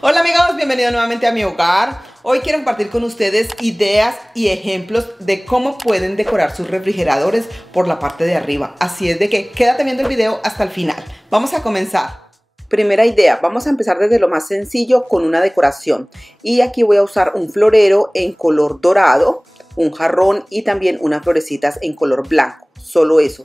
Hola amigos, bienvenidos nuevamente a mi hogar. Hoy quiero compartir con ustedes ideas y ejemplos de cómo pueden decorar sus refrigeradores por la parte de arriba. Así es de que quédate viendo el video hasta el final. Vamos a comenzar. Primera idea, vamos a empezar desde lo más sencillo con una decoración. Y aquí voy a usar un florero en color dorado, un jarrón y también unas florecitas en color blanco. Solo eso,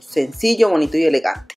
sencillo, bonito y elegante.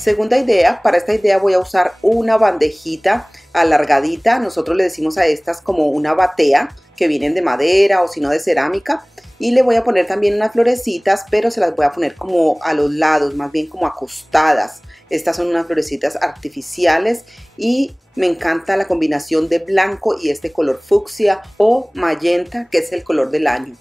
Segunda idea, para esta idea voy a usar una bandejita alargadita. Nosotros le decimos a estas como una batea que vienen de madera o si no de cerámica. Y le voy a poner también unas florecitas, pero se las voy a poner como a los lados, más bien como acostadas. Estas son unas florecitas artificiales y me encanta la combinación de blanco y este color fucsia o magenta, que es el color del año.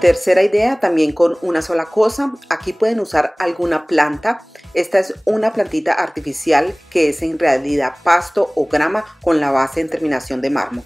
Tercera idea, también con una sola cosa. Aquí pueden usar alguna planta. Esta es una plantita artificial que es en realidad pasto o grama con la base en terminación de mármol.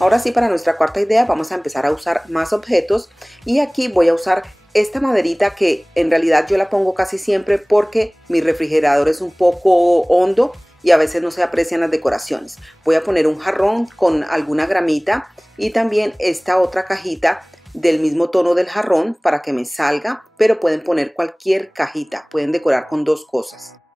Ahora sí, para nuestra cuarta idea vamos a empezar a usar más objetos y aquí voy a usar esta maderita que en realidad yo la pongo casi siempre porque mi refrigerador es un poco hondo y a veces no se aprecian las decoraciones. Voy a poner un jarrón con alguna gramita y también esta otra cajita del mismo tono del jarrón para que me salga, pero pueden poner cualquier cajita, pueden decorar con dos cosas.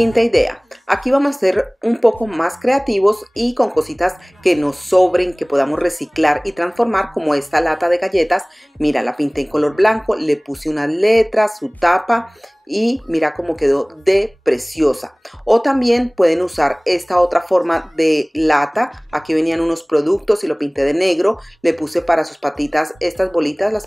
Quinta idea. Aquí vamos a ser un poco más creativos y con cositas que nos sobren, que podamos reciclar y transformar como esta lata de galletas. Mira, la pinté en color blanco, le puse unas letras, su tapa y mira cómo quedó de preciosa. O también pueden usar esta otra forma de lata. Aquí venían unos productos y lo pinté de negro. Le puse para sus patitas estas bolitas, las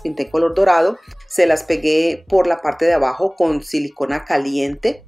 pinté en color dorado. Se las pegué por la parte de abajo con silicona caliente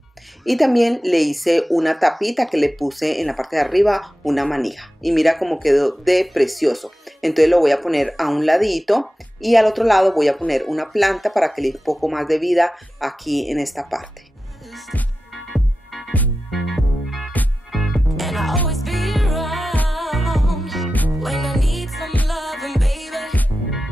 y también le hice una tapita que le puse en la parte de arriba una manija. Y mira cómo quedó de precioso. Entonces lo voy a poner a un ladito y al otro lado voy a poner una planta para que le dé un poco más de vida aquí en esta parte.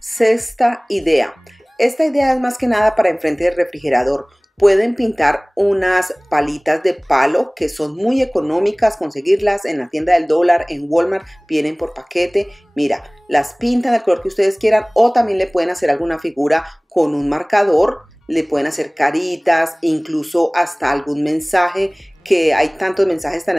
Sexta idea. Esta idea es más que nada para enfrente del refrigerador Pueden pintar unas palitas de palo que son muy económicas conseguirlas en la tienda del dólar, en Walmart, vienen por paquete. Mira, las pintan del color que ustedes quieran o también le pueden hacer alguna figura con un marcador, le pueden hacer caritas, incluso hasta algún mensaje que hay tantos mensajes tan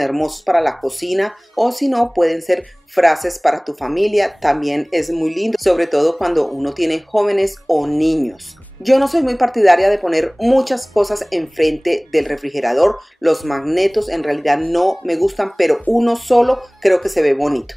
hermosos para la cocina o si no pueden ser frases para tu familia, también es muy lindo, sobre todo cuando uno tiene jóvenes o niños. Yo no soy muy partidaria de poner muchas cosas enfrente del refrigerador. Los magnetos en realidad no me gustan, pero uno solo creo que se ve bonito.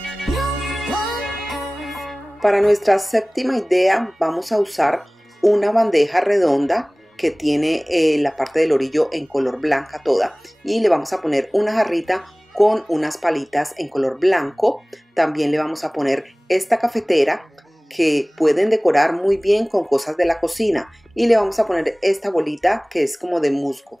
Para nuestra séptima idea vamos a usar una bandeja redonda que tiene eh, la parte del orillo en color blanca toda y le vamos a poner una jarrita con unas palitas en color blanco. También le vamos a poner esta cafetera que pueden decorar muy bien con cosas de la cocina y le vamos a poner esta bolita que es como de musgo.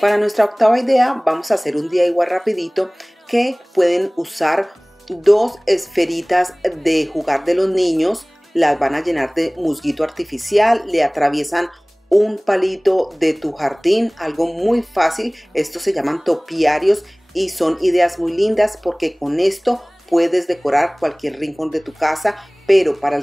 Para nuestra octava idea vamos a hacer un día igual rapidito que pueden usar dos esferitas de jugar de los niños, las van a llenar de musguito artificial, le atraviesan un palito de tu jardín, algo muy fácil, estos se llaman topiarios y son ideas muy lindas porque con esto puedes decorar cualquier rincón de tu casa, pero para el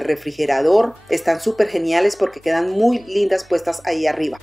refrigerador están súper geniales porque quedan muy lindas puestas ahí arriba.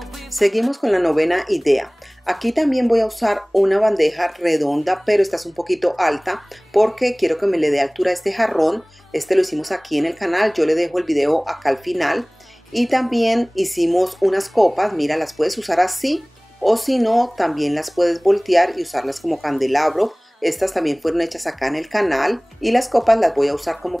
Seguimos con la novena idea. Aquí también voy a usar una bandeja redonda, pero esta es un poquito alta porque quiero que me le dé altura a este jarrón. Este lo hicimos aquí en el canal, yo le dejo el video acá al final. Y también hicimos unas copas, mira, las puedes usar así o si no, también las puedes voltear y usarlas como candelabro. Estas también fueron hechas acá en el canal y las copas las voy a usar como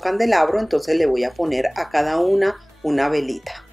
candelabro, entonces le voy a poner a cada una una velita.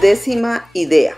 Décima idea.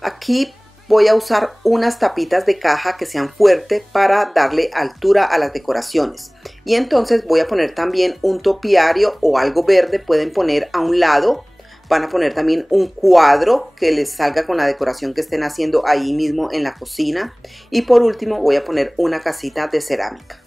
Aquí voy a usar unas tapitas de caja que sean fuertes para darle altura a las decoraciones. Y entonces voy a poner también un topiario o algo verde, pueden poner a un lado. Van a poner también un cuadro que les salga con la decoración que estén haciendo ahí mismo en la cocina. Y por último voy a poner una casita de cerámica.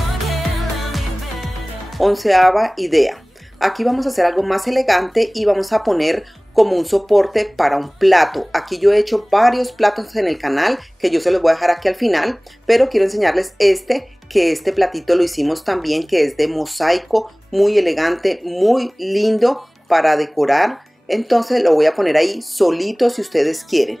Onceava idea. Aquí vamos a hacer algo más elegante y vamos a poner como un soporte para un plato. Aquí yo he hecho varios platos en el canal que yo se los voy a dejar aquí al final, pero quiero enseñarles este, que este platito lo hicimos también, que es de mosaico, muy elegante, muy lindo para decorar. Entonces lo voy a poner ahí solito si ustedes quieren.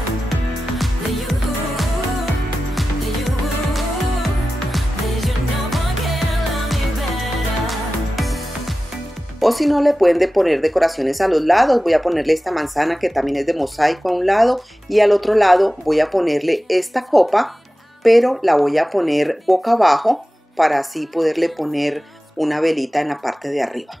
O si no, le pueden de poner decoraciones a los lados. Voy a ponerle esta manzana que también es de mosaico a un lado. Y al otro lado voy a ponerle esta copa, pero la voy a poner boca abajo para así poderle poner una velita en la parte de arriba.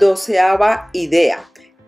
Doceava idea.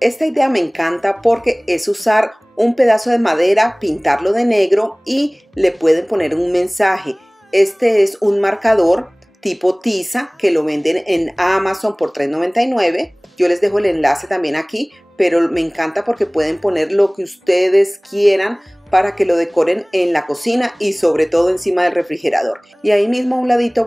Esta idea me encanta porque es usar un pedazo de madera, pintarlo de negro y le pueden poner un mensaje. Este es un marcador tipo tiza que lo venden en Amazon por $3.99. Yo les dejo el enlace también aquí, pero me encanta porque pueden poner lo que ustedes quieran para que lo decoren en la cocina y sobre todo encima del refrigerador. Y ahí mismo a un ladito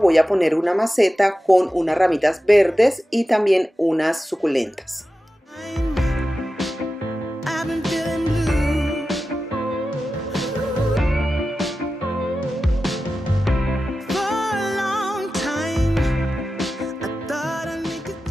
voy a poner una maceta con unas ramitas verdes y también unas suculentas.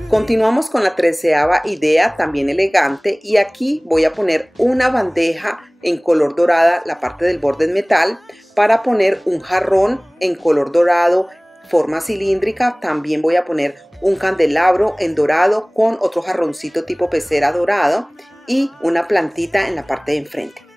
Continuamos con la treceava idea, también elegante, y aquí voy a poner una bandeja en color dorada, la parte del borde en metal, para poner un jarrón en color dorado, forma cilíndrica. También voy a poner un candelabro en dorado con otro jarroncito tipo pecera dorado y una plantita en la parte de enfrente.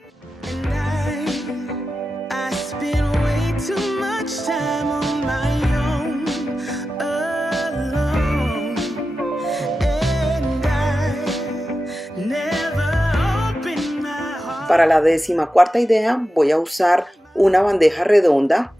Para la décima cuarta idea voy a usar una bandeja redonda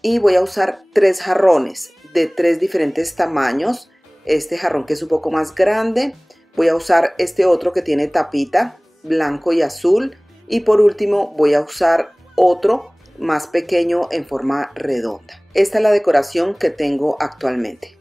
y voy a usar tres jarrones de tres diferentes tamaños. Este jarrón que es un poco más grande. Voy a usar este otro que tiene tapita blanco y azul. Y por último voy a usar otro más pequeño en forma redonda. Esta es la decoración que tengo actualmente.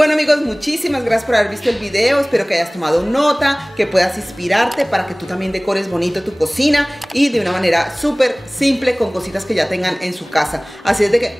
Bueno amigos, muchísimas gracias por haber visto el video, espero que hayas tomado nota, que puedas inspirarte para que tú también decores bonito tu cocina y de una manera súper simple con cositas que ya tengan en su casa. Así es de que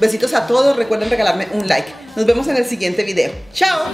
besitos a todos, recuerden regalarme un like. Nos vemos en el siguiente video. ¡Chao!